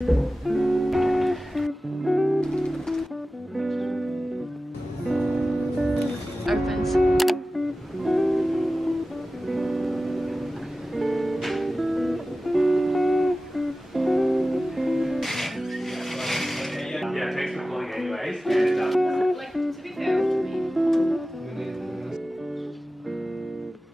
Opens.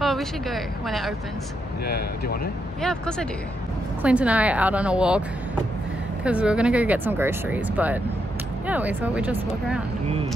Oh, we should go when it opens. Yeah, do you want to? Yeah, of course I do. Clint and I are out on a walk because we were gonna go get some groceries, but yeah, we thought we'd just walk around. Mm.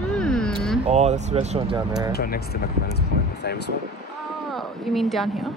Hmm. Oh, that's the restaurant down there. Restaurant next to McMahons Point, the famous one. Oh, you mean down here?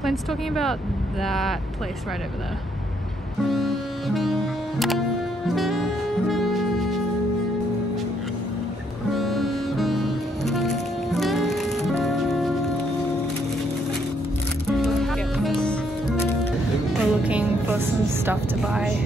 Clint's talking about that place right over there. To buy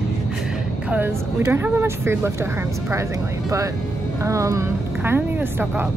because we don't have that much food left at home surprisingly, but um, kind of need to stock up.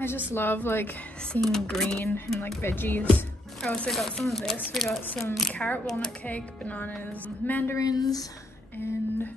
I just love like seeing green and like veggies. I also got some of this. We got some carrot walnut cake, bananas, mandarins, and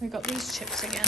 we got these chips again.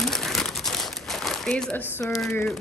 These are so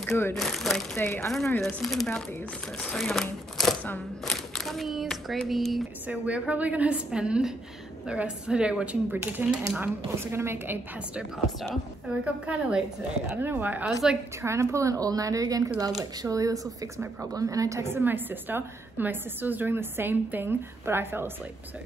good. Like they, I don't know, there's something about these. They're so yummy. Some gummies, gravy. So we're probably gonna spend the rest of the day watching Bridgerton and I'm also gonna make a pesto pasta. I woke up kind of late today. I don't know why. I was like trying to pull an all-nighter again because I was like, surely this will fix my problem. And I texted my sister and my sister was doing the same thing, but I fell asleep, so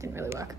didn't really work.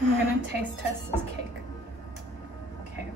I'm gonna taste test this cake. Okay.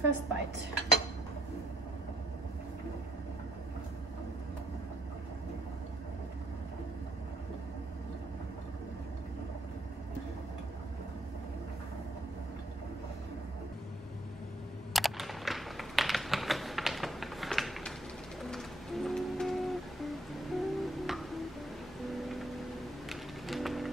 First bite.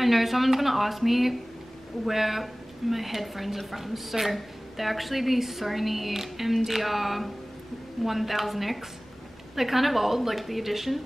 I know someone's gonna ask me where my headphones are from. So they're actually the Sony MDR 1000X. They're kind of old, like the edition.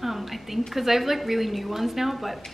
Um, I think, because I have like really new ones now, but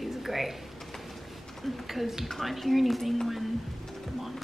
these are great. Because you can't hear anything when I'm on,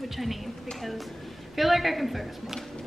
which I need because I feel like I can focus more.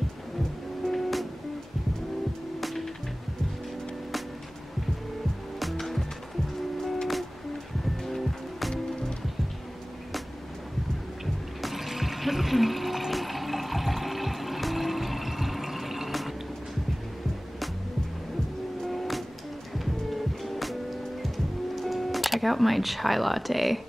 Out my chai latte.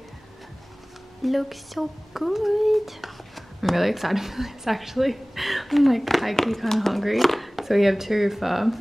Looks so good. I'm really excited for this actually. I'm like high key kind of hungry. So we have two pho.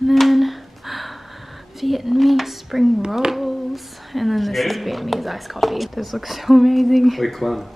And then Vietnamese spring rolls. And then this is Vietnamese iced coffee. This looks so amazing. Which one?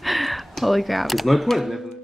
Holy crap. There's no point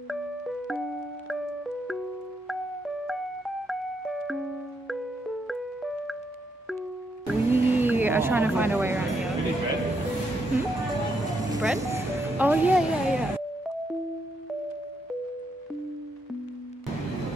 We are trying to find a way around here. Hmm? Bread? Oh yeah, yeah, yeah.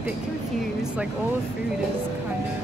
Bit confused, like all the food is kind of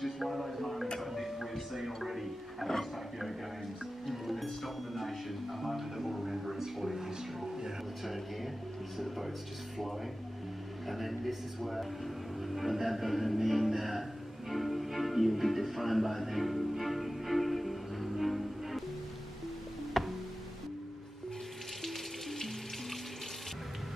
just one of those moments I think we've seen already at these Tokyo Games that stopped the nation, a moment that we'll remember in sporting history. Yeah, the turn here, so the boat's just flowing. And then this is where. But that doesn't mean that you'll be defined by them.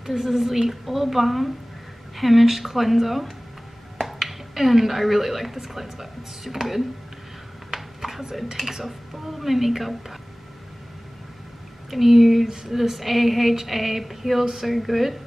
This is the All Balm Heimish Cleanser. And I really like this cleanse cleanser. It's super good because it takes off all my makeup. Gonna use this AHA Peel So Good.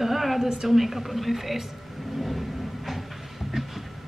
Ah, there's still makeup on my face.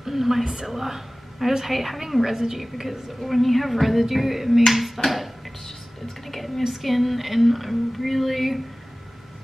Micellar. I just hate having residue because when you have residue, it means that it's just, it's gonna get in your skin and I'm really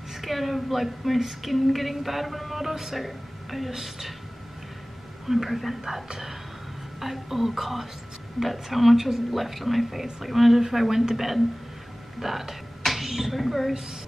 scared of like my skin getting bad when I'm older, so I just prevent that at all costs. That's how much was left on my face. Like imagine if I went to bed that. So gross.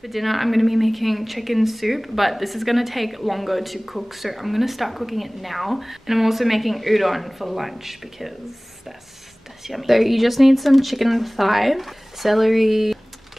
For dinner, I'm gonna be making chicken soup, but this is gonna take longer to cook, so I'm gonna start cooking it now. And I'm also making udon for lunch because that's that's yummy. So you just need some chicken thigh, celery,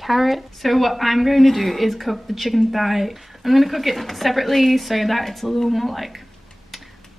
carrot. So what I'm going to do is cook the chicken thigh. I'm gonna cook it separately so that it's a little more like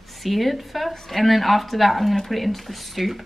seared first, and then after that, I'm gonna put it into the soup.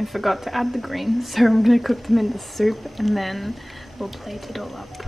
I forgot to add the greens, so I'm gonna cook them in the soup and then we'll plate it all up.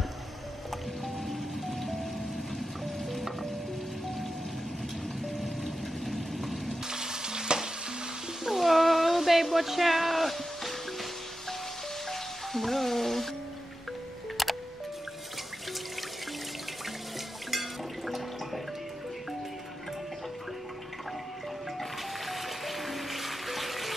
Whoa, babe, watch out!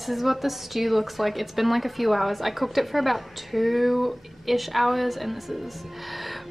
This is what the stew looks like. It's been like a few hours. I cooked it for about two-ish hours and this is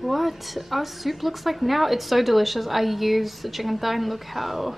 what our soup looks like now. It's so delicious. I use the chicken thigh and look how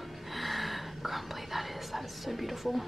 crumbly that is. That is so beautiful.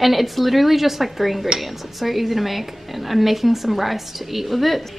And it's literally just like three ingredients. It's so easy to make and I'm making some rice to eat with it.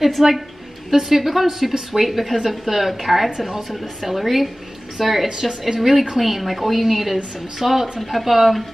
It's like the soup becomes super sweet because of the carrots and also the celery. So it's just, it's really clean. Like all you need is some salt, some pepper,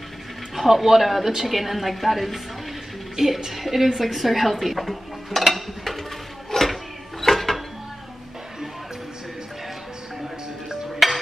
hot water, the chicken, and like that is it. It is like so healthy.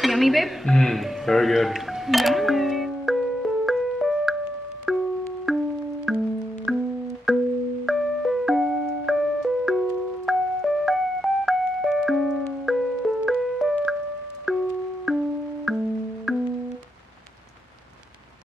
Yummy, babe? Mmm, very good.